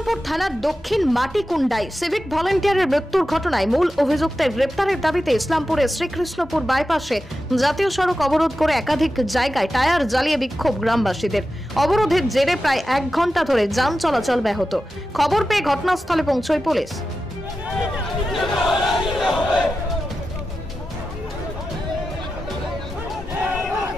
ইসলামপুর থানার দক্ষিণ মাটিকুণ্ডায় সিভিক ভলেন্টিয়ারের মৃত্যুর ঘটনায় মূল অভিযুক্তের গ্রেপ্তারের দাবিতে ইসলামপুরের শ্রীকৃষ্ণপুর বাইপাসে জাতীয় সড়ক অবরোধ করে একাধিক জায়গায় টায়ার জ্বালিয়ে বিক্ষোভ গ্রামবাসীদের। অবরোধের জেরে প্রায় এক ঘণ্টা ধরে যান চলাচল ব্যাহত। খবর পেয়ে ঘটনাস্থলে পৌঁছয় পুলিশ।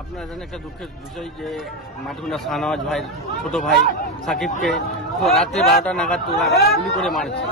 আপনার জানেন একটা দুঃখের বিষয় যে মাটিগুন্ডা শাহনওয়াজ ভাই ছোট ভাই সাকিবকে রাত্রে বারোটা নাগাদ ওরা গুলি করে মারছে।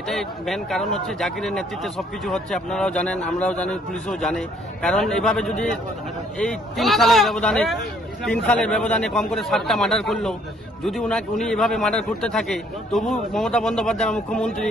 এটাই মেন কারণ হচ্ছে জাকিরের নেতৃত্বে সবকিছু হচ্ছে, আপনারাও জানেন, আমরাও জানি, পুলিশও জানে। কারণ এভাবে যদি এই তিন সালের ব্যবধানে, তিন সালের ব্যবধানে কম করে সাতটা মার্ডার করল, যদি উনাকে, উনি এভাবে মার্ডার করতে থাকে, তবু মমতা বন্দ্যোপাধ্যায় মুখ্যমন্ত্রী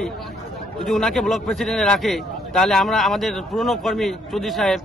যদি উনাকে ব্লক প্রেসিডেন্টে রাখে, তাহলে আমরা, আমাদের পুরনো কর্মী চৌধুরী সাহেব,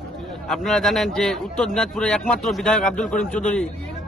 আপনারা জানেন যে উত্তর দিনাজপুরের একমাত্র বিধায়ক আব্দুল করিম চৌধুরী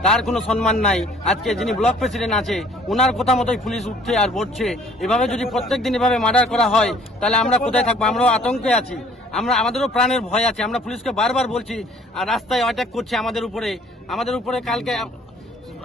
তার কোনো সম্মান নাই। আজকে যিনি ব্লক প্রেসিডেন্ট আছে ওনার কথা মতোই পুলিশ উঠছে আর বসছে। এভাবে যদি প্রত্যেক দিন এভাবে মার্ডার করা হয়, তাহলে আমরা কোথায় থাকব? আমরাও আতঙ্কে আছি। আমরা, আমাদেরও প্রাণের ভয় আছে। আমরা পুলিশকে বারবার বলছি, আর রাস্তায় অ্যাটাক করছে আমাদের উপরে। আমাদের উপরে কালকে,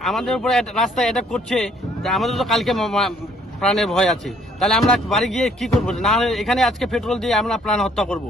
আমাদের উপরে রাস্তায় অ্যাটাক করছে। আমাদের তো কালকে প্রাণের ভয় আছে। তাহলে আমরা বাড়ি গিয়ে কি করব? না এখানে আজকে পেট্রোল দিয়ে আমরা প্রাণ হত্যা করব।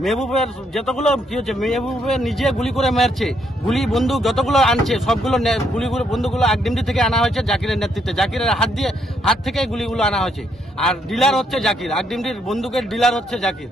মেহবুবের যতগুলো কি হচ্ছে মেহবুবের নিজে গুলি করে মারছে, গুলি বন্দুক যতগুলো আনছে, সবগুলো গুলিগুলো বন্দুকগুলো আগডিমডি থেকে আনা হয়েছে জাকিরের নেতৃত্বে। জাকিরের হাত দিয়ে, হাত থেকে গুলিগুলো আনা হয়েছে। আর ডিলার হচ্ছে জাকির আগডিমডির বন্দুকের ডিলার হচ্ছে জাকির।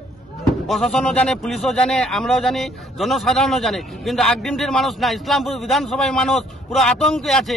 প্রশাসনও জানে, পুলিশও জানে, আমরাও জানি, জনসাধারণও জানে, কিন্তু আগডিমটির মানুষ না, ইসলামপুর বিধানসভায় মানুষ, পুরো আতঙ্কে আছে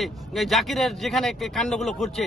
জাকিরের যেখানে কাণ্ডগুলো করছে।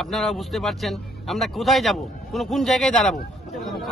আপনারা বুঝতে পারছেন। আমরা কোথায় যাব? কোন কোন জায়গায় দাঁড়াবো?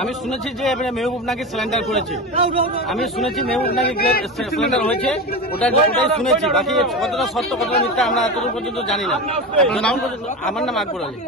আমি শুনেছি যে মেহবুব নাকি সিলিন্ডার করেছে। আমি শুনেছি মেহবুব নাকি সিলিন্ডার হয়েছে। ওটা ওটাই শুনেছি। বাকি কতটা সত্য, কতটা মিথ্যা আমরা এতদূর পর্যন্ত জানি না। আমার নাম আকবর আলী।